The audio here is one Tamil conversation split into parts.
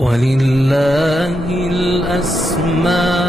ولله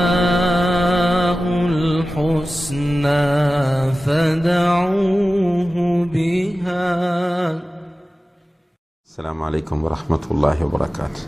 الأسماء الحسنى فدعوه بها السلام عليكم ورحمة الله وبركاته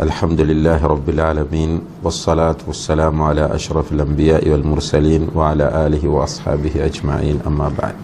الحمد لله رب العالمين والصلاة والسلام على أشرف الأنبياء والمرسلين وعلى آله وأصحابه أجمعين أما بعد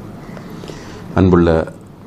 அன்புள்ள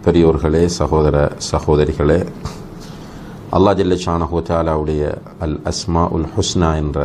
பெரியோர்களே சகோதர சகோதரிகளே அல்லா ஜல்ல ஷானஹுத்தாலாவுடைய அல் அஸ்மா உல் ஹுஸ்னா என்ற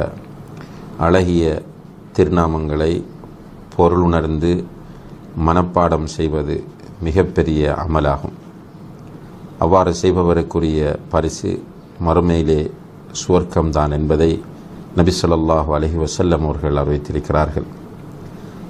அழகிய திருநாமங்களை பொருளுணர்ந்து மனப்பாடம் செய்வது மிகப்பெரிய அமலாகும். அவ்வாறு செய்பவருக்குரிய பரிசு மறுமையிலே சுவர்க்கம்தான் என்பதை நபி சொல்லாஹு அலஹி வசல்லம் அவர்கள் அறிவித்திருக்கிறார்கள்.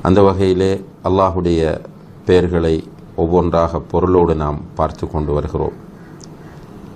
அந்த வகையிலே அல்லாஹுடைய பெயர்களை ஒவ்வொன்றாக பொருளோடு நாம் பார்த்து கொண்டு வருகிறோம்.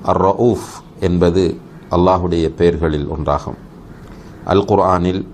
அர் ரவுஃப் என்பது அல்லாஹுடைய பெயர்களில் ஒன்றாகும். அல் குர்ஆனில்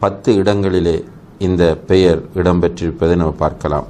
பத்து இடங்களிலே இந்த பெயர் இடம்பெற்றிருப்பதை நம்ம பார்க்கலாம்.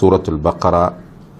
சூரத்துல் பக்கரா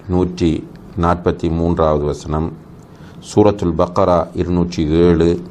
நூற்றி நாற்பத்தி மூன்றாவது வசனம். சூரத்துல் பக்கரா இருநூற்றி ஏழு.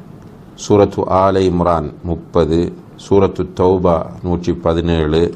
சூரத்து ஆலை இம்ரான் முப்பது. சூரத்து தௌபா நூற்றி பதினேழு.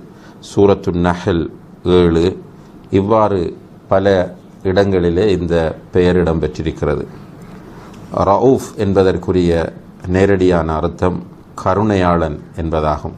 சூரத்து நஹல் ஏழு. இவ்வாறு பல இடங்களிலே இந்த பெயர் இடம்பெற்றிருக்கிறது. ரவுஃப் என்பதற்குரிய நேரடியான அர்த்தம் கருணையாளன் என்பதாகும்.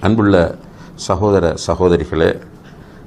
அன்புள்ள சகோதர சகோதரிகளே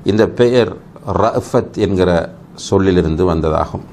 இந்த பெயர் ரஃபத் என்கிற சொல்லிலிருந்து வந்ததாகும்.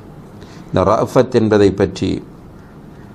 இந்த ரஃபத் என்பதை பற்றி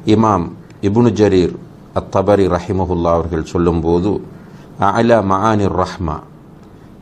இமாம் இபுனு ஜரீர் அத்தபரி ரஹிமஹுல்லா அவர்கள் சொல்லும்போது அலா மஹானி ரஹ்மா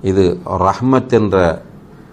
இது ரஹ்மத் என்ற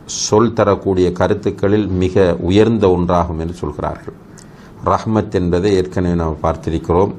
சொல் தரக்கூடிய கருத்துக்களில் மிக உயர்ந்த ஒன்றாகும் என்று சொல்கிறார்கள். ரஹ்மத் என்பதை ஏற்கனவே நாம் பார்த்திருக்கிறோம்.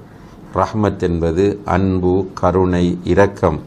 ரஹ்மத் என்பது அன்பு கருணை இரக்கம்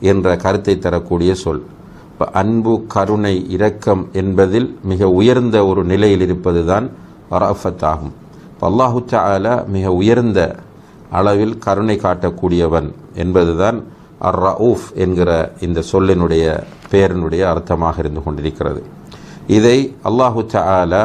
என்ற கருத்தை தரக்கூடிய சொல். இப்போ அன்பு கருணை இரக்கம் என்பதில் மிக உயர்ந்த ஒரு நிலையில் இருப்பது தான் ரஃபத் ஆகும். இப்போ அல்லாஹு மிக உயர்ந்த அளவில் கருணை காட்டக்கூடியவன் என்பதுதான் அர் ரவுஃப் என்கிற இந்த சொல்லினுடைய பெயரினுடைய அர்த்தமாக இருந்து கொண்டிருக்கிறது. இதை அல்லாஹு தாலா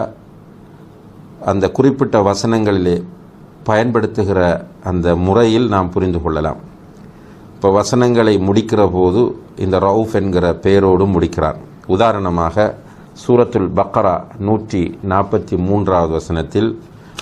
அந்த குறிப்பிட்ட வசனங்களிலே பயன்படுத்துகிற அந்த முறையில் நாம் புரிந்து கொள்ளலாம். இப்போ வசனங்களை முடிக்கிற போது இந்த ரவுஃப் என்கிற பெயரோடு முடிக்கிறான் உதாரணமாக சூரத்துல் பக்ரா நூற்றி நாற்பத்தி மூன்றாவது வசனத்தில்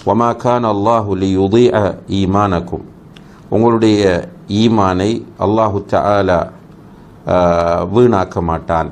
ஒமாகான் கான் அல்லாஹு லி உதய ஈமானக்கும். உங்களுடைய ஈமானை அல்லாஹு தாலா வீணாக்க மாட்டான்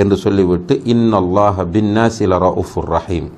என்று சொல்லிவிட்டு இன் அல்லாஹ் பின்னாசில ரவுஃபுர் ரஹீம்.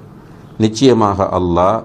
நிச்சயமாக அல்லாஹ்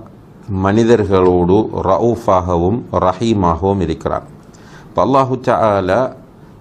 மனிதர்களோடு ரவுஃபாகவும் ரஹீமாகவும் இருக்கிறான். இப்போ அல்லாஹு தாலா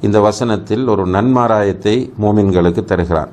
இந்த வசனத்தில் ஒரு நன்மாராயத்தை மோமின்களுக்கு தருகிறான்.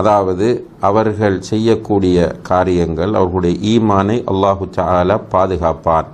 அதாவது அவர்கள் செய்யக்கூடிய காரியங்கள் அவர்களுடைய ஈமானை அல்லாஹு தாலா பாதுகாப்பான்.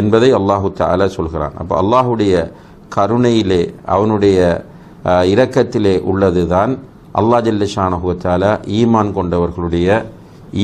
என்பதை அல்லாஹு தாலா சொல்கிறான். அப்போ அல்லாஹுடைய கருணையிலே அவனுடைய இரக்கத்திலே உள்ளது தான் அல்லா ஜல்ல ஷானஹுவத்தாலா ஈமான் கொண்டவர்களுடைய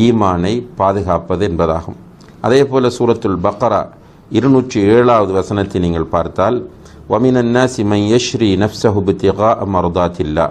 ஈமானை பாதுகாப்பது என்பதாகும். அதே போல சூரத்துல் பக்கரா இருநூற்றி ஏழாவது வசனத்தை நீங்கள் பார்த்தால் வமினன்னா சிமை யஷ்ரி நப்சஹுபித்திகா மருதாத்தில்லா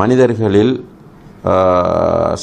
மனிதர்களில்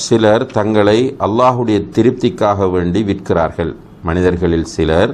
சிலர் தங்களை அல்லாஹுடைய திருப்திக்காக வேண்டி விற்கிறார்கள். மனிதர்களில் சிலர்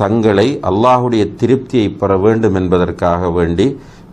தங்களை அல்லாஹுடைய திருப்தியை பெற வேண்டும் என்பதற்காக வேண்டி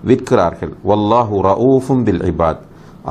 விற்கிறார்கள். வல்லாஹு ரவுஃபும் பில் இபாத்.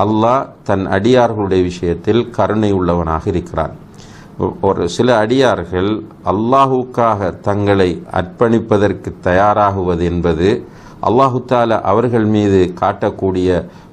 அல்லாஹ் தன் அடியார்களுடைய விஷயத்தில் கருணை உள்ளவனாக இருக்கிறான். ஒரு சில அடியார்கள் அல்லாஹுக்காக தங்களை அர்ப்பணிப்பதற்கு தயாராகுவது என்பது அல்லாஹு தாலா அவர்கள் மீது காட்டக்கூடிய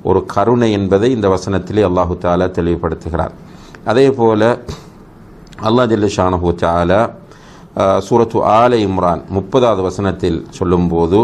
ஒரு கருணை என்பதை இந்த வசனத்திலே அல்லாஹு தாலா தெளிவுபடுத்துகிறார். அதே போல அல்லாஹ் ஜல்லு ஷானஹூ தாலா சூரத்து ஆல இம்ரான் முப்பதாவது வசனத்தில் சொல்லும்போது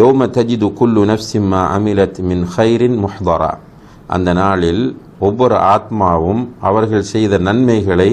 யோம தஜிது குல்லு நப்சிம்மா அமிலத் மின் ஹைரின் முஹ்தரா. அந்த நாளில் ஒவ்வொரு ஆத்மாவும் அவர்கள் செய்த நன்மைகளை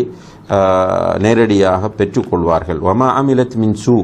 நேரடியாக பெற்றுக்கொள்வார்கள். வமா அமிலத் மின் சூ.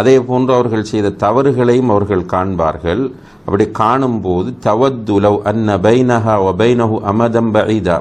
அதே போன்று அவர்கள் செய்த தவறுகளையும் அவர்கள் காண்பார்கள். அப்படி காணும்போது தவத்துலவ் அன்ன பைனஹா ஒ பைனஹு அமதம் பைதா.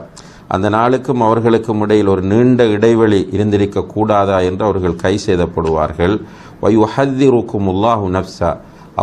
அந்த நாளுக்கும் அவர்களுக்கும் இடையில் ஒரு நீண்ட இடைவெளி இருந்திருக்க கூடாதா என்று அவர்கள் கை செய்தப்படுவார்கள் வயுஹத்திருக்கும் உல்லாஹு நப்சா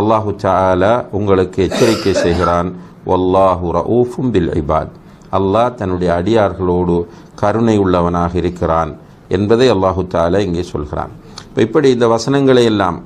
அல்லாஹு தாலா உங்களுக்கு எச்சரிக்கை செய்கிறான். வல்லாஹு ரவுஃபும் பில் இபாத். அல்லாஹ் தன்னுடைய அடியார்களோடு கருணை உள்ளவனாக இருக்கிறான் என்பதை அல்லாஹு தாலா இங்கே சொல்கிறான். இப்போ இப்படி இந்த வசனங்களை எல்லாம்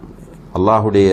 அல்லாஹுடைய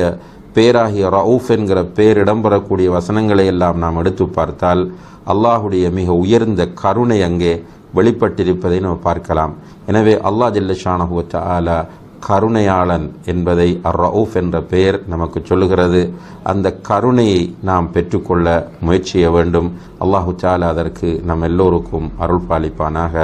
பேராகிய ரவுஃப் என்கிற பேர் இடம்பெறக்கூடிய வசனங்களை எல்லாம் நாம் எடுத்து பார்த்தால் அல்லாஹுடைய மிக உயர்ந்த கருணை அங்கே வெளிப்பட்டிருப்பதை நாம் பார்க்கலாம் எனவே அல்லாஹ் ஜல்லஷானஹு ஆலா கருணையாளன் என்பதை அர் ரவுஃப் என்ற பெயர் நமக்கு சொல்லுகிறது அந்த கருணையை நாம் பெற்றுக்கொள்ள முயற்சிய வேண்டும் அல்லாஹு தாலா அதற்கு நம் எல்லோருக்கும் அருள் பாலிப்பானாக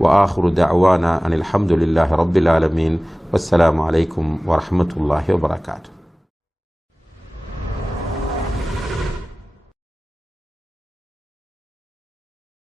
وآخر دعوانا أن الحمد لله رب العالمين والسلام عليكم ورحمة الله وبركاته